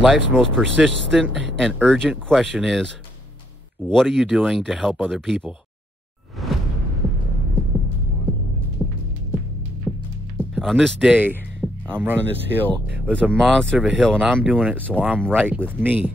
Life's most persistent and urgent question is what are you doing to help other people? On this day, I'm running this hill. It's a monster of a hill, and I'm doing it so I'm right with me.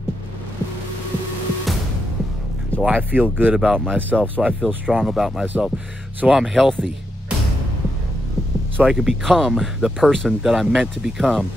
So I feel good about myself, so I feel strong about myself, so I'm healthy. So I can become the person that I'm meant to become.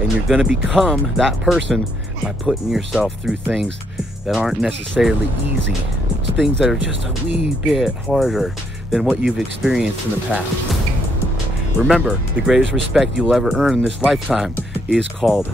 And you're gonna become that person by putting yourself through things that aren't necessarily easy. It's things that are just a wee bit harder than what you've experienced in the past. Remember, the greatest respect you'll ever earn in this lifetime is called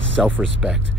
self respect.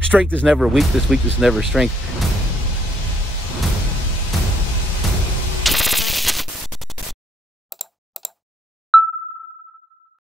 Strength is never weakness, weakness is never strength.